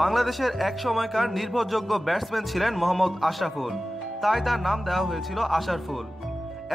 বাংলাদেশের এক সময়কার নির্ভরযোগ্য ব্যাটসম্যান ছিলেন মোহাম্মদ আশরাফুল। তাই তার নাম দেওয়া হয়েছিল আশারফুল।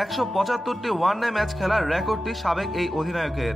একশো পঁচাত্তরটি ওয়ানডে ম্যাচ খেলার রেকর্ডটি সাবেক এই অধিনায়কের।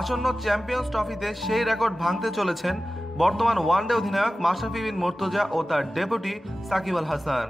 আসন্ন চ্যাম্পিয়ন্স ট্রফিতে সেই রেকর্ড ভাঙতে চলেছেন বর্তমান ওয়ানডে অধিনায়ক মাশরাফি বিন মোর্তজা ও তার ডেপুটি সাকিব আল হাসান।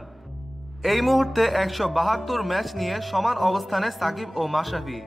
এই মুহূর্তে একশো বাহাত্তর ম্যাচ নিয়ে সমান অবস্থানে সাকিব ও মাশরাফি।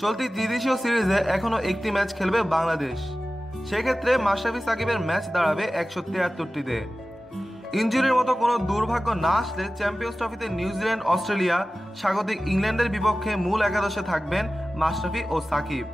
চলতি ত্রিদেশীয় সিরিজে এখনও একটি ম্যাচ খেলবে বাংলাদেশ। সেক্ষেত্রে মাশরাফি সাকিবের ম্যাচ দাঁড়াবে একশো তিয়াত্তরটিতে। ইঞ্জুরির মতো কোনো দুর্ভাগ্য না আসলে চ্যাম্পিয়ন্স ট্রফিতে নিউজিল্যান্ড, অস্ট্রেলিয়া, স্বাগতিক ইংল্যান্ডের বিপক্ষে মূল একাদশে থাকবেন মাশরাফি ও সাকিব।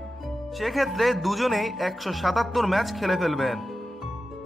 সেক্ষেত্রে দুজনেই একশো সাতাত্তর ম্যাচ খেলে ফেলবেন।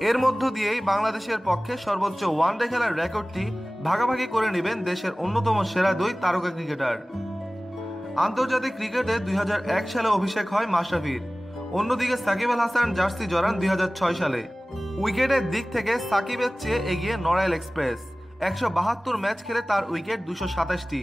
এর মধ্য দিয়েই বাংলাদেশের পক্ষে সর্বোচ্চ ওয়ানডে খেলার রেকর্ডটি ভাগাভাগি করে নেবেন দেশের অন্যতম সেরা দুই তারকা ক্রিকেটার। আন্তর্জাতিক ক্রিকেটে দুই হাজার এক সালে অভিষেক হয় মাশরাফির। অন্যদিকে সাকিব আল হাসান জার্সি জড়ান দুই হাজার ছয় সালে। উইকেটের দিক থেকে সাকিবের চেয়ে এগিয়ে নড়াইল এক্সপ্রেস। একশো বাহাত্তর ম্যাচ খেলে তার উইকেট দুশো সাতাশটি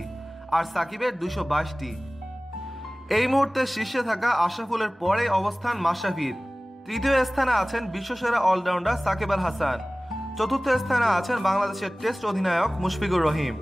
আর সাকিবের দুশো বাইশটি। এই মুহূর্তে শীর্ষে থাকা আশাফুলের পরে অবস্থান মাশরাফির। তৃতীয় স্থানে আছেন বিশ্বসেরা অলরাউন্ডার সাকিব আল হাসান। চতুর্থ স্থানে আছেন বাংলাদেশের টেস্ট অধিনায়ক মুশফিকুর রহিম।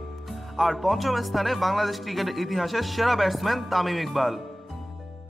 আর পঞ্চম স্থানে বাংলাদেশ ক্রিকেটের ইতিহাসের সেরা ব্যাটসম্যান তামিম ইকবাল।